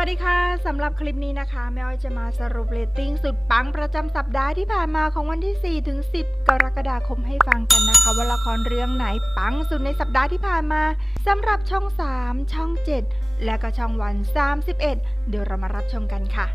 วัสดีค่ะสำหรับคลิปนี้นะคะแม่อ้อยจะมาสรุปเรตติ้งสุดปังประจำสัปดาห์ที่ผ่านมาของวันที่ 4 ถึง 10 กรกฎาคมให้ฟังกันนะคะ ว่าละครเรื่องไหนปังสุดในสัปดาห์ที่ผ่านมาสำหรับช่อง 3 ช่อง 7 และก็ช่องวัน 31 เดี๋ยวเรามารับชมกันค่ะ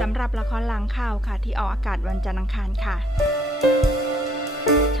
สำหรับละครหลังข่าวค่ะ ที่ออกอากาศวันจันทร์อังคารค่ะ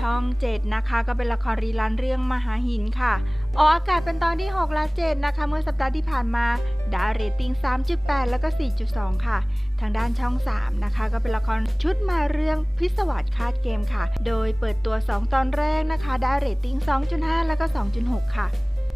ช่อง 7 นะคะ ก็เป็นละครรีลันเรื่องมหาหินค่ะ ออกอากาศเป็นตอนที่ 6 และ 7 นะคะ เมื่อสัปดาห์ที่ผ่านมา ได้เรตติ้ง 3.8 แล้วก็ 4.2 ค่ะ ทางด้านช่อง 3 นะคะ ก็เป็นละครชุดมาเรื่องพิศวาสคาดเกมค่ะ โดยเปิดตัว 2 ตอนแรกนะคะ ได้เรตติ้ง 2.5 แล้วก็ 2.6 ค่ะ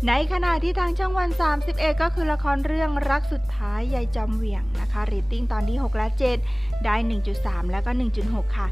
ในขณะที่ทางช่องวัน 31 ก็คือละครเรื่องรักสุดท้ายยายจอมเหวี่ยงนะคะเรตติ้งตอนที่ 6 และ 7 ได้ 1.3 แล้วก็ 1.6 ค่ะ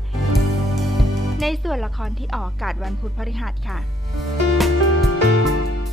ในส่วนละครที่ออกอากาศวันพุธพฤหัสค่ะ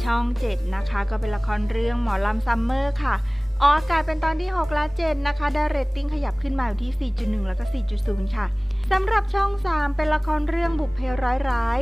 ช่อง 7 นะคะ ก็เป็นละครเรื่องหมอลำซัมเมอร์ค่ะออกอากาศเป็นตอนที่ 6 และ 7 นะคะ ได้เรตติ้งขยับขึ้นมาอยู่ที่ 4.1 แล้วก็ 4.0 ค่ะสำหรับช่อง 3 เป็นละครเรื่องบุพเพร้อยร้าย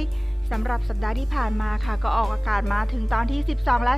สำหรับสัปดาห์ที่ผ่านมาค่ะ ก็ออกอากาศมาถึงตอนที่ 12 และ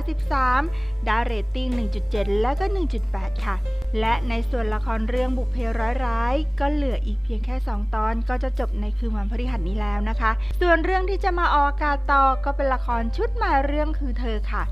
13 ได้เรตติ้ง 1.7 และก็ 1.8 ค่ะ และในส่วนละครเรื่องบุพเพร้อยร้าย ก็เหลืออีกเพียงแค่ 2 ตอนก็จะจบในคืนวันพฤหัสนี้แล้วนะคะ ส่วนเรื่องที่จะมาออกอากาศต่อก็เป็นละครชุดมาเรื่องคือเธอค่ะ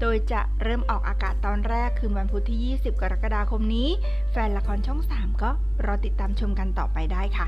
โดยจะเริ่มออกอากาศตอนแรกคืนวันพุธที่ 20 กรกฎาคมนี้ แฟนละครช่อง 3 ก็รอติดตามชมกันต่อไปได้ค่ะ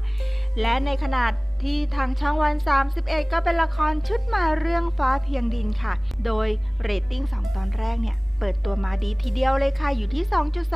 และในขณะที่ทางช่องวัน 31 ก็เป็นละครชุดมาเรื่องฟ้าเพียงดินค่ะ โดยเรตติ้ง 2 ตอนแรกเนี่ย เปิดตัวมาดีทีเดียวเลยค่ะ อยู่ที่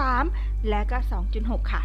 2.3 และก็ 2.6 ค่ะ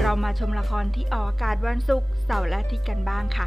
เรามาชมละครที่ออกอากาศวันศุกร์เสาร์และอาทิตย์กันบ้างค่ะ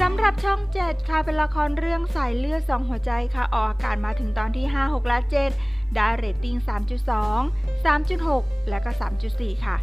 สำหรับช่อง 7 ค่ะเป็นละครเรื่องสายเลือดสองหัวใจค่ะ ออกอากาศมาถึงตอนที่ 5 6 และ 7 ได้เรตติ้ง 3.2 3.6 และก็ 3.4 ค่ะ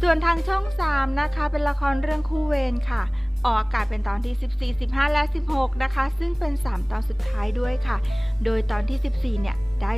ส่วนทางช่อง 3 นะคะ เป็นละครเรื่องคู่เวรค่ะ ออกอากาศเป็นตอนที่ 14 15 และ 16 นะคะ ซึ่งเป็น 3 ตอนสุดท้ายด้วยค่ะ โดยตอนที่ 14 เนี่ยได้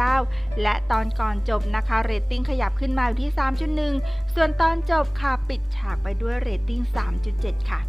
2.9 และตอนก่อนจบนะคะเรตติ้งขยับขึ้นมาอยู่ที่ 3.1 ส่วนตอนจบค่ะปิดฉากไปด้วยเรตติ้ง 3.7 ค่ะ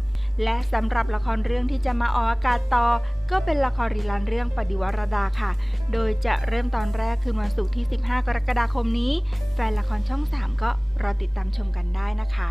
และสำหรับละครเรื่องที่จะมาออกอากาศต่อ ก็เป็นละครรีลันเรื่องปฏิวรดาค่ะ โดยจะเริ่มตอนแรกคืนวันศุกร์ที่ 15 กรกฎาคมนี้ แฟนละครช่อง 3 ก็รอติดตามชมกันได้นะคะ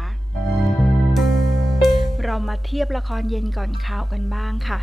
เรามาเทียบละครเย็นก่อนข่าวกันบ้างค่ะ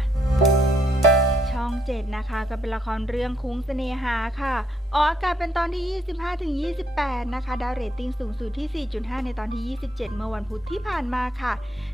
อง7นะคะก็เป็นละครเรื่องคุ้งเสน่หาค่ะออกอากาศเป็นตอนที่ 25ถึง28 นะคะได้เรตติ้งสูงสุดที่ 4.5 ในตอนที่ 27 เมื่อวันพุธที่ผ่านมาค่ะ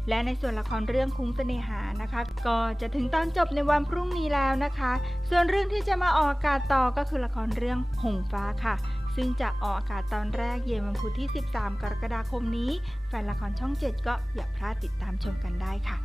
และในส่วนละครเรื่องคุ้งเสน่หานะคะ ก็จะถึงตอนจบในวันพรุ่งนี้แล้วนะคะ ส่วนเรื่องที่จะมาออกอากาศต่อก็คือละครเรื่องหงฟ้าค่ะซึ่งจะออกอากาศตอนแรกเย็นวันพุธที่ 13 กรกฎาคมนี้ แฟนละครช่อง 7 ก็อย่าพลาดติดตามชมกันได้ค่ะ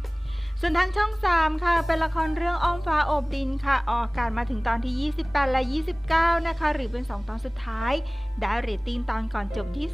ส่วนทางช่อง 3 ค่ะ เป็นละครเรื่องอ้อมฟ้าโอบดินค่ะ ออกอากาศมาถึงตอนที่ 28 และ 29 นะคะ หรือเป็น 2 ตอนสุดท้าย ได้เรตติ้งตอนก่อนจบที่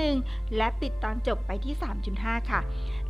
3.1 และปิดตอนจบไปที่ 3.5 ค่ะ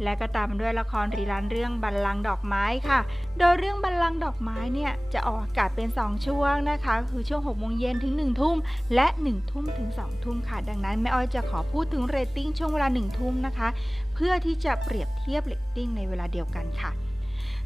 และก็ตามด้วยละครรีรันเรื่องบัลลังก์ดอกไม้ค่ะ โดยเรื่องบัลลังก์ดอกไม้เนี่ยจะออกอากาศเป็น 2 ช่วงนะคะ คือช่วง6โมงเย็นถึง 1 ทุ่ม และ 1 ทุ่มถึง 2 ทุ่มค่ะ ดังนั้นแม่อ้อยจะขอพูดถึงเรตติ้งช่วงเวลา 1 ทุ่มนะคะ เพื่อที่จะเปรียบเทียบเรตติ้งในเวลาเดียวกันค่ะ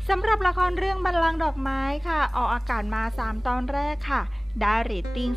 สำหรับละครเรื่องบัลลังก์ดอกไม้ค่ะ ออกอากาศมา 3 ตอนแรกค่ะ ได้เรตติ้ง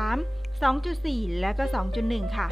2.3 2.4 และก็ 2.1 ค่ะ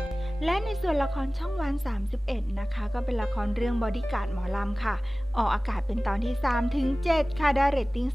และในส่วนละครช่องวัน 31 นะคะ ก็เป็นละครเรื่องบอดี้การ์ดหมอลำค่ะ ออกอากาศเป็นตอนที่ 3 ถึง 7 ค่ะ ได้เรตติ้ง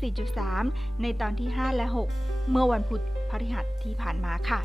4.3 ในตอนที่ 5 และ 6 เมื่อวันพุธพฤหัสที่ผ่านมาค่ะ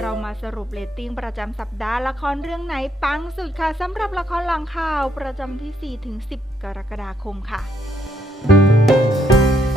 เรามาสรุปเรตติ้งประจำสัปดาห์ละครเรื่องไหนปังสุดค่ะสำหรับละครหลังข่าวประจำที่ 4 ถึง 10 กรกฎาคมค่ะ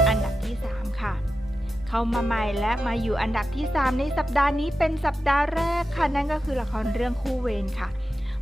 อันดับที่ 3 ค่ะ เข้ามาใหม่และมาอยู่อันดับที่ 3 ในสัปดาห์นี้เป็นสัปดาห์แรกค่ะ นั่นก็คือละครเรื่องคู่เวรค่ะ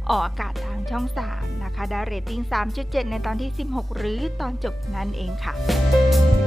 ออกอากาศทางช่อง 3 นะคะ ได้เรตติ้ง 3.7 ในตอนที่ 16 หรือตอนจบนั่นเองค่ะอันดับที่2ค่ะ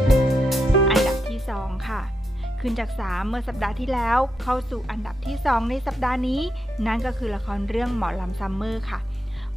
ขึ้นจาก 3 เมื่อสัปดาห์ที่แล้ว เข้าสู่อันดับที่ 2 ในสัปดาห์นี้ นั่นก็คือละครเรื่องหมอลำซัมเมอร์ค่ะ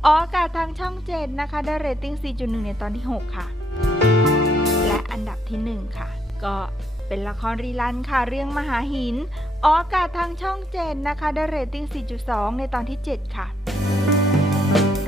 ออกอากาศทางช่อง 7 นะคะ ได้เรตติ้ง 4.1 ในตอนที่ 6 ค่ะ และอันดับที่ 1 ค่ะ ก็เป็นละครรีลันค่ะ เรื่องมหาหินออกอากาศทางช่อง 7 นะคะ ได้เรตติ้ง 4.2 ในตอนที่ 7 ค่ะ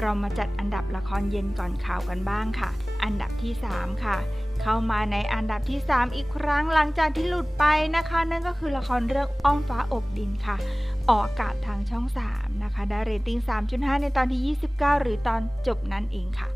เรามาจัดอันดับละครเย็นก่อนข่าวกันบ้างค่ะ อันดับที่ 3 ค่ะ เข้ามาในอันดับที่ 3 อีกครั้งหลังจากที่หลุดไปนะคะ นั่นก็คือละครเรื่องอ้อมฟ้าอบดินค่ะ ออกอากาศทางช่อง 3 นะคะ ได้เรตติ้ง 3.5 ในตอนที่ 29 หรือตอนจบนั่นเองค่ะ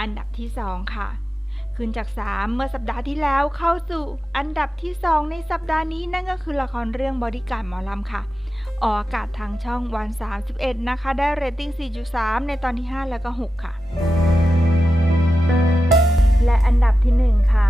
อันดับที่ 2 ค่ะขึ้นจาก 3 เมื่อสัปดาห์ที่แล้วเข้าสู่อันดับที่ 2 ในสัปดาห์นี้นั่นก็คือละครเรื่องบอดี้การ์ดหมอลำค่ะ ออกอากาศทางช่องวัน 31 นะคะ ได้เรตติ้ง 4.3 ในตอนที่ 5 แล้วก็ 6 ค่ะและ อันดับที่ 1 ค่ะ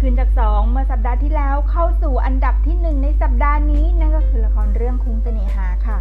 ขึ้นจาก 2 เมื่อสัปดาห์ที่แล้วเข้าสู่อันดับที่ 1 ในสัปดาห์นี้ นั่นก็คือละครเรื่องคุ้งเสน่หาค่ะ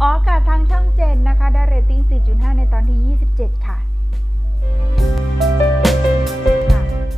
ออกอากาศทางช่อง7นนะคะ ได้เรตติ้ง 4.5 ในตอนที่ 27 ค่ะ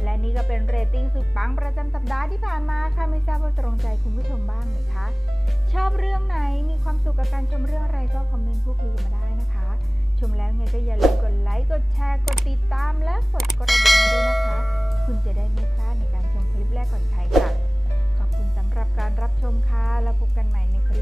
และนี่ก็เป็นเรตติ้งสุดปังประจำสัปดาห์ที่ผ่านมาค่ะ ไม่ทราบว่าตรงใจคุณผู้ชมบ้างไหมคะ ชอบเรื่องไหน มีความสุขกับการชมเรื่องอะไรก็คอมเมนต์พูดคุยกันมาได้ ชมแล้วไงก็อย่าลืมกดไลค์ กดแชร์ กดติดตามและกดกระดิ่งด้วยนะคะ คุณจะได้ไม่พลาดในการชมคลิปแรกก่อนใครค่ะ ขอบคุณสำหรับการรับชมค่ะ แล้วพบกันใหม่ในคลิป